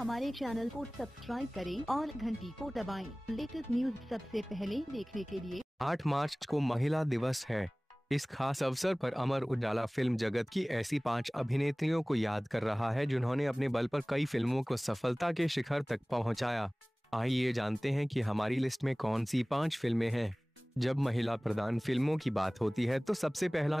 हमारे चैनल को सब्सक्राइब करें और घंटी को दबाएँ। लेटेस्ट न्यूज़ सबसे पहले देखने के लिए। 8 मार्च को महिला दिवस है। इस खास अवसर पर अमर उजाला फ़िल्म जगत की ऐसी पाँच अभिनेत्रियों को याद कर रहा है जिन्होंने अपने बल पर कई फ़िल्मों को सफलता के शिखर तक पहुँचाया। आइए जानते हैं कि हमारी लिस्ट में कौन सी पाँच फ़िल्में हैं। जब महिला प्रधान फ़िल्मों की बात होती है तो सबसे पहला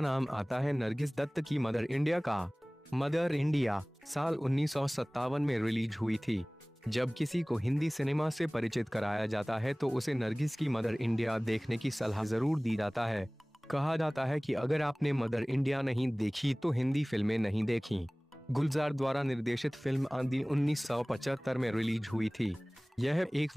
नाम आता है नरगिस दत्त की मदर इंडिया का। Mother India. साल उन्नीस सौ सत्तावन में रिलीज़ हुई थी। जब किसी को हिंदी सिनेमा से परिचित कराया जाता है तो उसे नरगिस की मदर इंडिया देखने की सलाह ज़रूर दी जाता है। कहा जाता है कि अगर आपने मदर इंडिया नहीं देखी तो हिंदी फ़िल्में नहीं देखी। गुलजार द्वारा निर्देशित फ़िल्म आंधी 1975 में रिलीज़ हुई थी। यह एक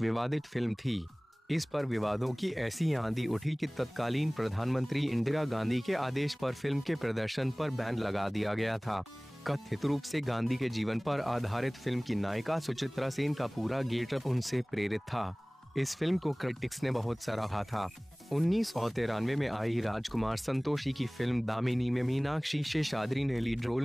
विवादित फ़िल्म थी। इस पर विवादों की ऐसी आंधी उठी कि तत्कालीन प्रधानमंत्री इंदिरा गांधी के आदेश पर फ़िल्म के प्रदर्शन पर बैन लगा दिया गया था। कथित रूप से गांधी के जीवन पर आधारित फ़िल्म की नायिका सुचित्रा सेन का पूरा गेटअप उनसे प्रेरित था। इस फ़िल्म को क्रिटिक्स ने बहुत सराहा था। उन्नीस सौ तिरानवे में आई राजकुमार संतोषी की फ़िल्म दामिनी में मीनाक्षी शेषाद्री ने लीड रोल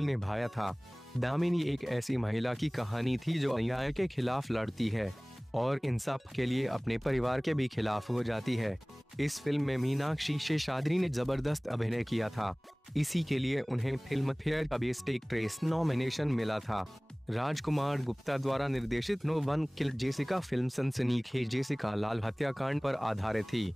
निभाया था। दामिनी एक ऐसी महिला की कहानी थी जो अन्याय के खिलाफ लड़ती है। और इंसाफ के लिए अपने परिवार के भी खिलाफ हो जाती है। इस फ़िल्म में मीनाक्षी शेषाद्री ने ज़बरदस्त अभिनय किया था। इसी के लिए उन्हें फ़िल्म फेयर का बेस्ट एक्ट्रेस नॉमिनेशन मिला था। राजकुमार गुप्ता द्वारा निर्देशित No One Killed Jessica film सनसनी खे जेसिका लाल हत्याकांड पर आधारित थी।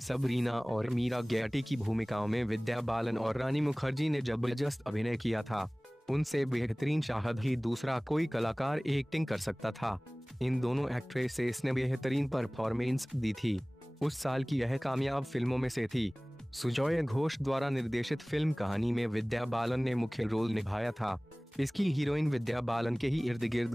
सबरीना और मीरा गैटी की भूमिकाओं में विद्या बालन और रानी मुखर्जी ने ज़बरदस्त अभिनय किया था। उनसे बेहतरीन शाहद ही दूसरा कोई कलाकार एक्टिंग कर सकता था। इन दोनों एक्ट्रेसेस ने बेहतरीन परफॉर्मेंस दी थी। उस साल की यह कामयाब फ़िल्मों में से थी। सुजॉय घोष द्वारा निर्देशित फ़िल्म कहानी में विद्या बालन ने मुख्य रोल निभाया था। इसकी हीरोइन विद्या बालन के ही इर्द गिर्द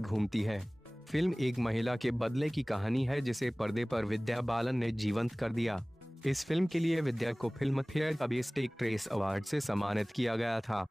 घूमती है। फ़िल्म एक महिला के बदले की कहानी है जिसे पर्दे पर विद्या बालन ने जीवंत कर दिया। इस फ़िल्म के लिए विद्या को फ़िल्म फेयर का बेस्ट एक्ट्रेस अवार्ड से सम्मानित किया गया था।